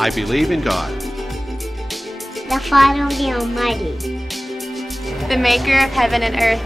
I believe in God, the Father of the Almighty, the maker of heaven and earth,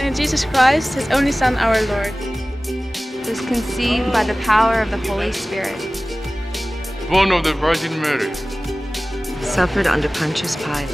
and Jesus Christ, his only Son, our Lord, was conceived by the power of the Holy Spirit, born of the Virgin Mary, suffered under Pontius Pilate,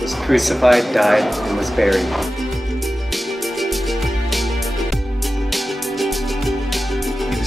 was crucified, died, and was buried.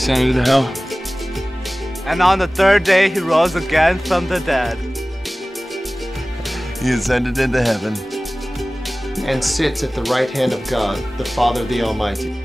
Descended to hell. And on the third day he rose again from the dead. He ascended into heaven and sits at the right hand of God, the Father the Almighty.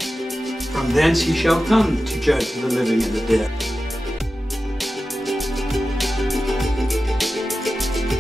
From thence he shall come to judge the living and the dead.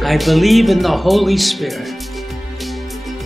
I believe in the Holy Spirit,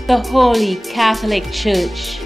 the Holy Catholic Church,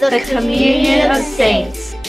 the, the communion of saints, the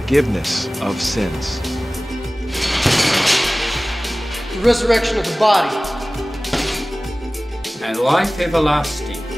forgiveness of sins, the resurrection of the body, and life everlasting.